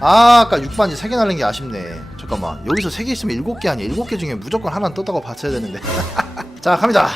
아 아까 6반지 3개 날린 게 아쉽네. 잠깐만. 여기서 3개 있으면 7개 아니야? 7개 중에 무조건 하나 떴다고 받쳐야 되는데. 자 갑니다.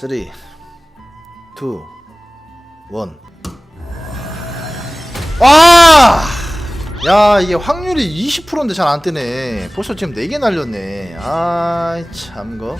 3 2 1 와! 야 이게 확률이 20%인데 잘 안 뜨네. 벌써 지금 4개 날렸네. 아이 참거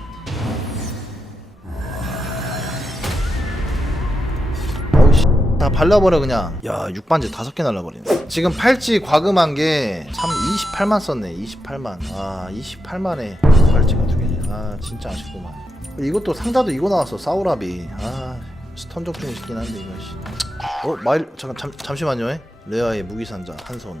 다 발라버려 그냥. 야 6반지 5개 날라버리네. 지금 팔찌 과금한 게 참 28만 썼네 28만. 아 28만에 팔찌가 두 개네. 아 진짜 아쉽구만. 이것도 상자도 이거 나왔어 사우라비. 아 스턴 적중이 싶긴 한데 이거 씨. 어 마일 잠깐 잠, 잠시만요 에? 레아의 무기산자 한손.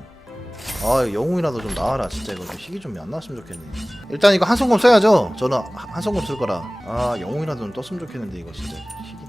아 영웅이라도 좀 나와라 진짜 이거 희귀 좀안 나왔으면 좋겠네. 일단 이거 한손검 써야죠? 저는 한- 한손검 쓸 거라. 아 영웅이라도 좀 떴으면 좋겠는데 이거 진짜. 희귀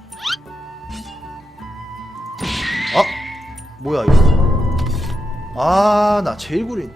뭐야 이거 아나 제일 구린.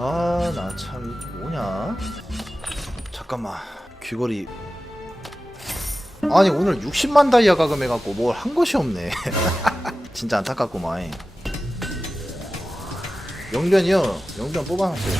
아 나 참 뭐냐? 잠깐만 귀걸이. 아니 오늘 60만 다이아 가금해갖고 뭘 한 것이 없네. 진짜 안타깝구만. 영변이요? 영변 뽑아놨어요.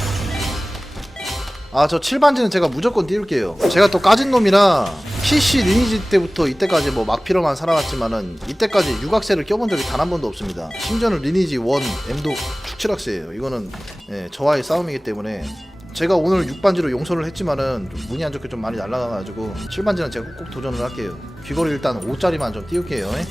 아저 7반지는 제가 무조건 띄울게요. 제가 또 까진 놈이라 PC 리니지 때부터 이때까지 뭐 막피로만 살아왔지만은 이때까지 육악세를 껴본 적이 단 한 번도 없습니다 심지어는 리니지 1 M도 축칠악세예요 이거는 예, 저와의 싸움이기 때문에 제가 오늘 6반지로 용서를 했지만은 좀 운이 안 좋게 좀 많이 날라가가지고 7반지는 제가 꼭 도전을 할게요 귀걸이 일단 5짜리만 좀 띄울게요 예?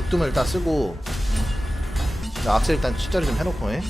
6둠을 일단 쓰고 악셀 일단 7짜리 좀 해놓고 예?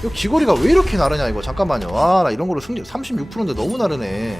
이거 귀걸이가 왜 이렇게 나르냐 이거. 잠깐만요. 아 나 이런 걸로 승리 36%인데 너무 나르네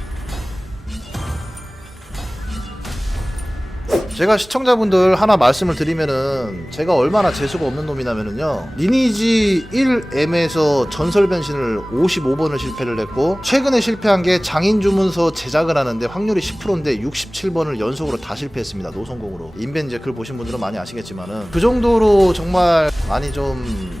제가 시청자분들 하나 말씀을 드리면은 제가 얼마나 재수가 없는 놈이냐면은요. 리니지 1M에서 전설 변신을 55번을 실패를 했고 최근에 실패한 게 장인 주문서 제작을 하는데 확률이 10%인데 67번을 연속으로 다 실패했습니다 노성공으로. 인벤제 글 보신 분들은 많이 아시겠지만은 그 정도로 정말 많이 좀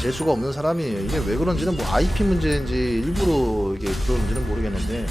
재수가 없는 사람이에요. 이게 왜 그런지는 뭐 IP 문제인지 일부러 이게 그런지는 모르겠는데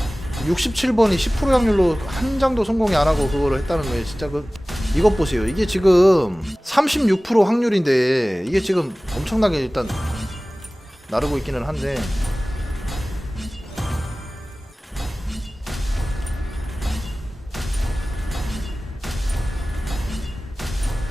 67번이 10% 확률로 한 장도 성공이 안 하고 그거를 했다는 거예요. 진짜 그 이것 보세요. 이게 지금 36% 확률인데 이게 지금 엄청나게 일단 나르고 있기는 한데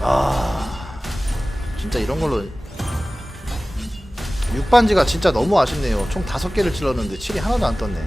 아 진짜 이런 걸로 6반지가 진짜 너무 아쉽네요. 총 5개를 찔렀는데 7이 하나도 안 떴네.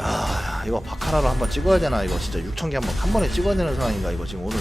야, 이거 바카라로 한번 찍어야 되나? 이거 진짜 6,000개 한번 한 번에 찍어야 되는 상황인가? 이거 지금 오늘.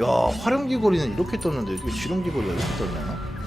야, 활용 귀걸이는 이렇게 떴는데 이게 지룡 귀걸이가 이렇게 떴냐?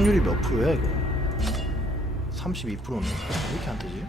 확률이 몇 프로야 이거? 32%네. 왜 이렇게 안 뜨지?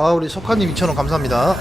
아 우리 석화님 2,000원 감사합니다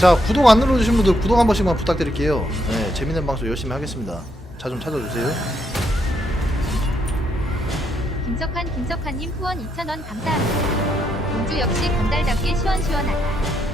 자 구독 안 눌러주신 분들 구독 한 번씩만 부탁드릴게요 네 재밌는 방송 열심히 하겠습니다 자 좀 찾아주세요 김석환 김석환님 후원 2,000원 감사합니다. 공주 역시 건달답게 시원시원하다.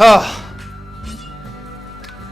자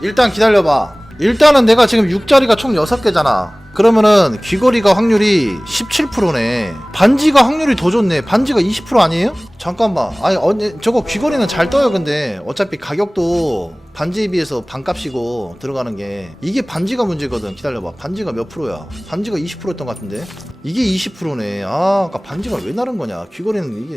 일단 기다려봐. 일단은 내가 지금 6자리가 총 6개잖아. 그러면은 귀걸이가 확률이 17%네. 반지가 확률이 더 좋네. 반지가 20% 아니에요? 잠깐만. 아니 언니 저거 귀걸이는 잘 떠요 근데. 어차피 가격도 반지에 비해서 반값이고 들어가는 게 이게 반지가 문제거든. 기다려봐. 반지가 몇 프로야? 반지가 20%였던 것 같은데? 이게 20%네. 아 아까 반지가 왜 나른 거냐? 귀걸이는 이게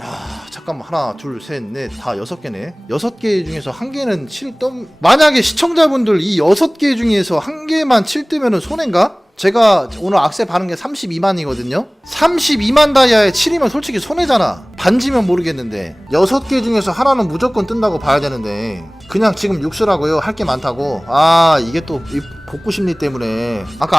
야 잠깐만. 하나 둘 셋 넷 다 여섯 개네. 여섯 개 중에서 한 개는 7점 만약에 시청자분들 이 여섯 개 중에서 한 개만 7뜨면은 손해인가? 제가 오늘 악세 바른 게 32만이거든요. 32만 다이아에 7이면 솔직히 손해잖아. 반지면 모르겠는데 여섯 개 중에서 하나는 무조건 뜬다고 봐야 되는데 그냥 지금 육수라고요? 할 게 많다고? 아 이게 또 이 복구 심리 때문에. 아까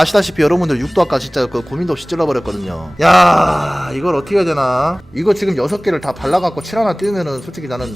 아시다시피 여러분들 육도 아까 진짜 그 고민도 없이 찔러버렸거든요. 야 이걸 어떻게 해야 되나? 이거 지금 여섯 개를 다 발라갖고 칠 하나 띄우면은 솔직히 나는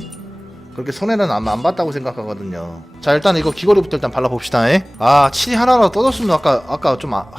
그렇게 손해는 안, 안 봤다고 생각하거든요 자 일단 이거 귀걸이부터 일단 발라봅시다 에? 아 칠이 하나라도 떠졌으면 아까 아까 좀 아...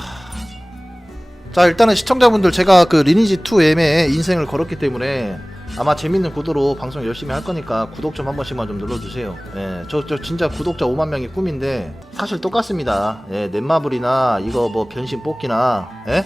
자 일단은 시청자분들 제가 그 리니지 2M에 인생을 걸었기 때문에 아마 재밌는 구도로 방송 열심히 할 거니까 구독 좀 한 번씩만 좀 눌러주세요. 예, 저, 저 진짜 구독자 5만 명이 꿈인데 사실 똑같습니다. 예, 넷마블이나 이거 뭐 변신 뽑기나 예?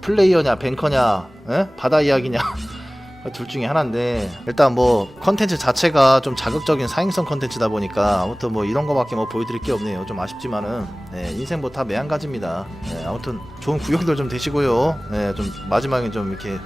플레이어냐 뱅커냐 예? 바다 이야기냐 둘 중에 하나인데 일단 뭐 컨텐츠 자체가 좀 자극적인 사행성 컨텐츠다 보니까 아무튼 뭐 이런 거밖에 뭐 보여드릴 게 없네요. 좀 아쉽지만은 네, 인생 뭐 다 매한가지입니다. 네, 아무튼 좋은 구경들 좀 되시고요. 네, 좀 마지막에 좀 이렇게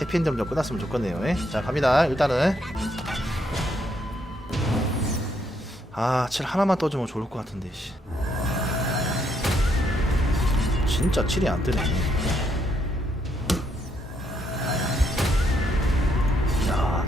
해피엔딩 좀 끝났으면 좋겠네요. 예? 자 갑니다. 일단은. 아칠 하나만 떠주면 좋을 것 같은데 씨. 진짜 칠이 안 뜨네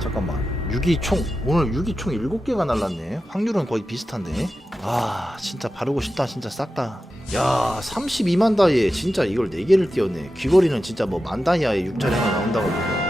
잠깐만. 6이 총 오늘 6이 총 7개가 날랐네. 확률은 거의 비슷한데. 아 진짜 바르고 싶다. 진짜 싹다. 야 32만 다이에 진짜 이걸 4개를 띄웠네. 귀걸이는 진짜 뭐 만 다이아에 6자리 하나 나온다고 보고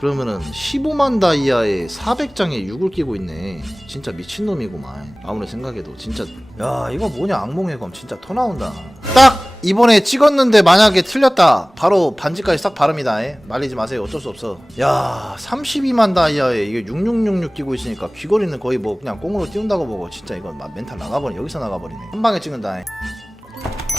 그러면은 15만 다이아에 400장에 6을 끼고 있네. 진짜 미친놈이구만. 아무리 생각해도 진짜. 야 이거 뭐냐 악몽의 검. 진짜 터 나온다. 딱 이번에 찍었는데 만약에 틀렸다. 바로 반지까지 싹 바릅니다. 에? 말리지 마세요. 어쩔 수 없어. 야 32만 다이아에 이게 6666 끼고 있으니까 귀걸이는 거의 뭐 그냥 꽁으로 띄운다고 보고 진짜 이거 막 멘탈 나가버리네 여기서 나가버리네. 한 방에 찍는다. 에.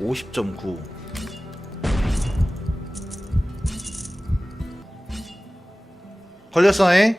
50.9 걸렸어 에?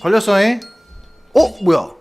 걸렸어 에? 어? 뭐야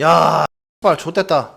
야, 빨 좆됐다.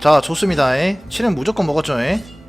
자, 좋습니다. 에. 7은 무조건 먹었죠. 에.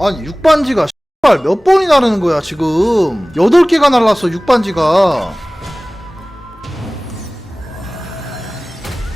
아니 6반지가 씨발 몇 번이 나르는 거야 지금? 8개가 날랐어 6반지가.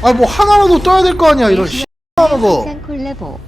아니 뭐 하나라도 떠야 될 거 아니야 이런 씨발하는 거상 콜라보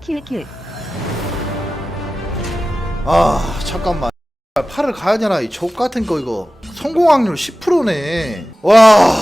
킬킬 아 잠깐만. 팔을 가야 되나 이 족 같은 거 이거? 성공 확률 10%네. 와.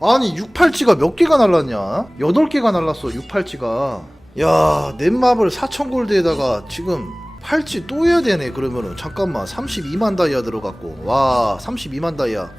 아니 68지가 몇 개가 날랐냐? 8개가 날랐어 68지가 야 넷마블 4000골드에다가 지금 팔찌 또 해야 되네. 그러면은 잠깐만. 32만 다이아 들어갔고. 와 32만 다이아.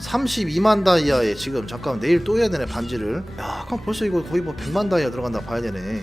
32만 다이아에 지금 잠깐만 내일 또 해야 되네 반지를. 야 그럼 벌써 이거 거의 뭐 100만 다이아 들어간다 봐야 되네